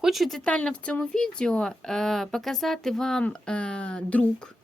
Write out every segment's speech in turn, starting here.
Хочу детально в цьому відео е, показати вам е, друк,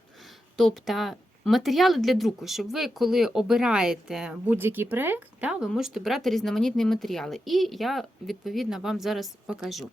тобто матеріали для друку, щоб ви, коли обираєте будь-який проєкт, да, ви можете обирати різноманітні матеріали. І я, відповідно, вам зараз покажу.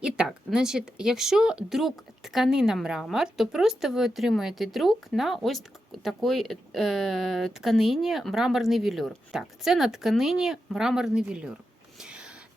І так, значить, якщо друк тканина мрамор, то просто ви отримуєте друк на ось такій е, тканині мраморний велюр. Так, це на тканині мраморний велюр.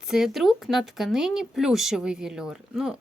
Це друк на тканині плюшевий велюр. Ну,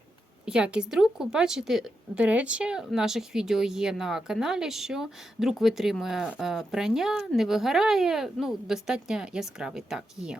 якість друку, бачите, до речі, в наших відео є на каналі, що друк витримує е, прання, не вигорає, ну, достатньо яскравий. Так, є.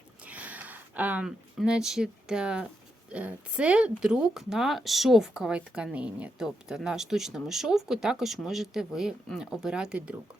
А, значить, е, е, це друк на шовковій тканині, тобто на штучному шовку також можете ви обирати друк.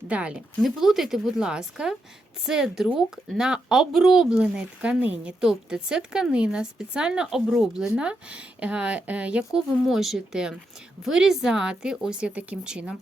Далі, не плутайте, будь ласка, це друк на обробленій тканині. Тобто це тканина спеціально оброблена, е, е, яку ви можете вирізати. Ось я таким чином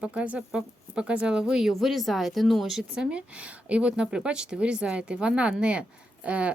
показала, ви її вирізаєте ножицями. І от, наприклад, бачите, вирізаєте, вона не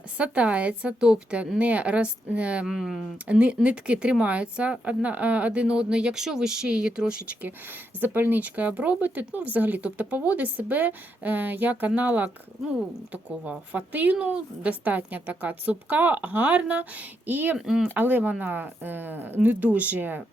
сатається, тобто не роз, ни- нитки тримаються е, один одної. Якщо ви ще її трошечки запальничкою обробите, ну, взагалі, тобто поводить себе е, як аналог ну, такого фатину, достатньо така цупка, гарна, і, але вона е, не дуже,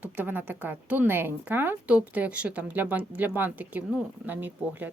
тобто вона така тоненька, тобто, якщо там для, для бантиків, ну, на мій погляд,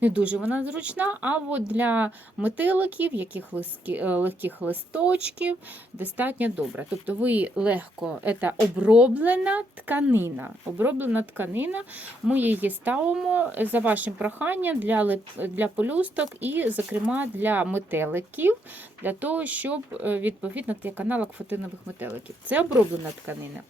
не дуже вона зручна, а от для метеликів, яких е, легких листочків, достатньо добре. Тобто ви легко, це оброблена тканина. Оброблена тканина, ми її ставимо за вашим проханням для, для полюсток і, зокрема, для метеликів, для того, щоб е, відповідно як аналог фотинових метеликів. Це оброблена тканина.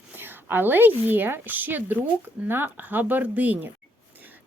Але є ще друк на габардині.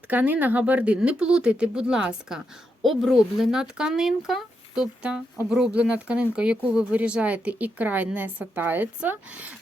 Тканина габардин. Не плутайте, будь ласка, оброблена тканинка, тобто оброблена тканинка, яку ви виріжаєте, і край не сатається,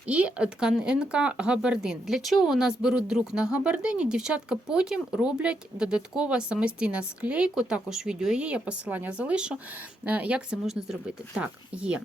і тканинка габардин. Для чого у нас беруть друк на габардині? Дівчатка потім роблять додатково самостійну склейку. Також відео є, я посилання залишу, е, як це можна зробити. Так, є.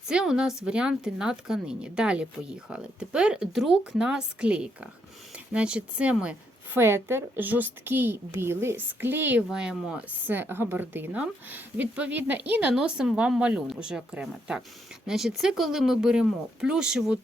Це у нас варіанти на тканині. Далі поїхали. Тепер друк на склейках. Значить, це ми фетр, жорсткий білий, склеюємо з габардином, відповідно, і наносимо вам малюнок уже окремо. Так, значить, це коли ми беремо плюшеву.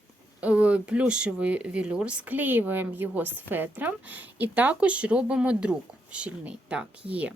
е, Плюшевий велюр, склеюємо його з фетром і також робимо друк щільний. Так, є.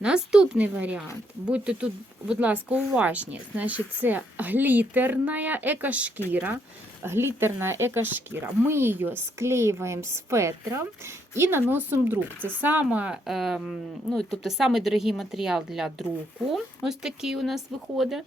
Наступний варіант, будьте тут, будь ласка, уважні. Значить, це глітерна екошкіра. Глітерна екошкіра. Ми її склеюємо з фетром і наносимо друк. Це саме, ем, ну, тобто, самий дорогий матеріал для друку. Ось такий у нас виходить.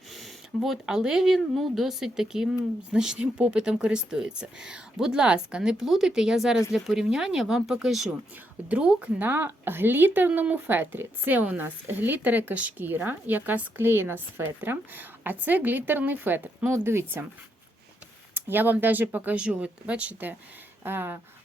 От, але він ну, досить таким значним попитом користується. Будь ласка, не плутайте, я зараз для порівняння вам покажу. Друк на глітерному фетрі. Це у нас глітерека шкіра, яка склеєна з фетром, а це глітерний фетр. Ну, дивіться, я вам навіть покажу, от, бачите,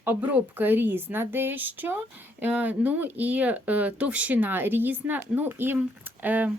обробка різна дещо, е, ну і е, товщина різна, ну і е,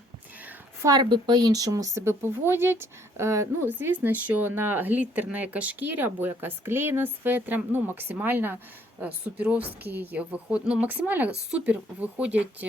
фарби по-іншому себе поводять. Ну, Звісно, що на гліттерна яка шкіря або яка склеєна з фетром, ну, максимально суперовський виход, ну, максимально супер виходять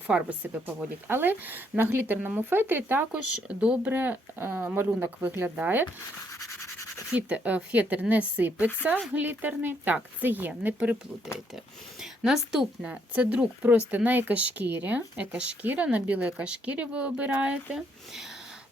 фарби себе поводять. Але на глітерному фетрі також добре малюнок виглядає. Е, Фетр не сипеться глітерний. Так, це є, не переплутайте. Наступне це друк просто на екошкірі. Екошкіра, на білій екошкірі ви обираєте.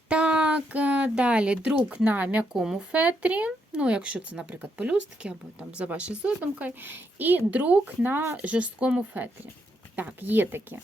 Так, е, далі друк на м'якому фетрі. Ну, якщо це, наприклад, пелюстки або там за вашою задумкою. І друк на жорсткому фетрі. Так, є таке.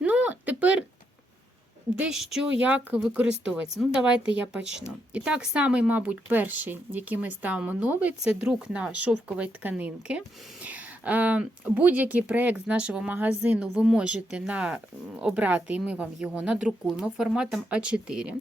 Ну, тепер дещо як використовується. Ну, давайте я почну. І так, самий, мабуть, перший, який ми ставимо новий, це друк на шовковій тканинки. Е, Будь-який проєкт з нашого магазину ви можете на, обрати, і ми вам його надрукуємо форматом А4.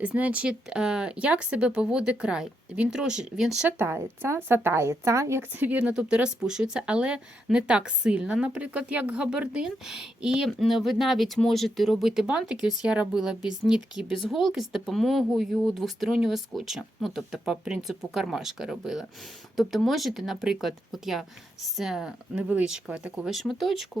Значить, е, як себе поводить край? Він трошки він шатається, сатається, як це вірно, тобто розпушується, але не так сильно, наприклад, як габардин. І ви навіть можете робити бантики. Ось я робила без нитки, без голки з допомогою двостороннього скотча. Ну, тобто, по принципу кармашка робила. Тобто, можете, наприклад, от я з е, невеличкого такого шматочку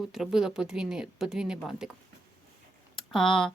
от робила подвійний, подвійний бантик. А,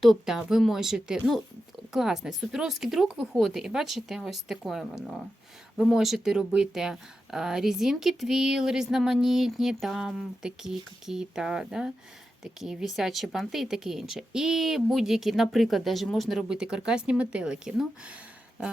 тобто, ви можете, ну, класний суперовський друк виходить, і бачите, ось таке воно. Ви можете робити а, різинки твіл різноманітні, там такі якісь-то, да, такі висячі банти і таке інше. І будь-які, наприклад, даже можна робити каркасні метелики. Ну,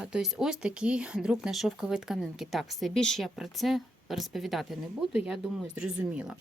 тобто ось такий друк на шовковій тканинки. Так, все більше я про це розповідати не буду, я думаю, зрозуміла.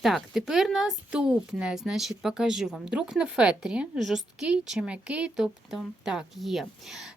Так, тепер наступне, значить, покажу вам. Друк на фетрі, жорсткий чи м'який, тобто, так, є.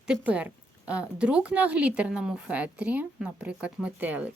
Тепер е, друк на глітерному фетрі, наприклад, метелик.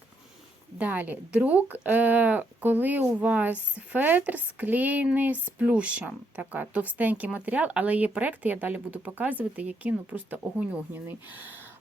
Далі, друк, е, коли у вас фетр склеєний з плюшем, така товстенький матеріал, але є проекти, я далі буду показувати, які ну, просто огонь огняний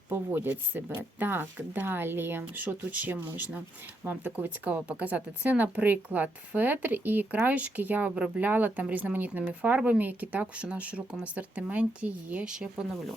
поводять себе. Так, далі, що тут ще можна вам такого цікавого показати? Це, наприклад, фетр і краюшки я обробляла там різноманітними фарбами, які також у в широкому асортименті є, ще поновлю.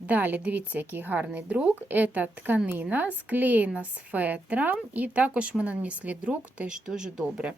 Далі, дивіться, який гарний друк. Це тканина, склеєна з фетром, і також ми нанесли друк, теж дуже добре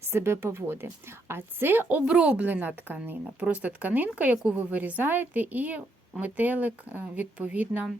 себе поводить. А це оброблена тканина, просто тканинка, яку ви вирізаєте, і метелик, е, відповідно,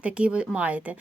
такий ви маєте.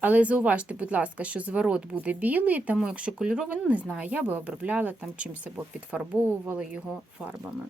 Але зауважте, будь ласка, що зворот буде білий, тому якщо кольоровий, ну не знаю, я би обробляла там чимось або підфарбовувала його фарбами.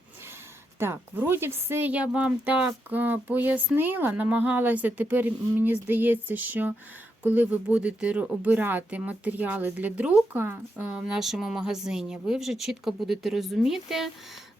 Так, вроді все я вам так е, пояснила, намагалася. Тепер мені здається, що коли ви будете обирати матеріали для друка е, в нашому магазині, ви вже чітко будете розуміти,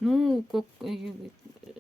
ну,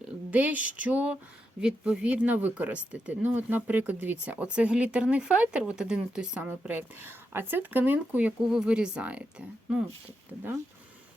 ко- е, де що відповідно використати. Ну, от, наприклад, дивіться, оце глітерний фетр, от один і той самий проєкт, а це тканинку, яку ви вирізаєте. Ну, тобто, да?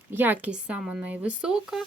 Якість сама найвисока.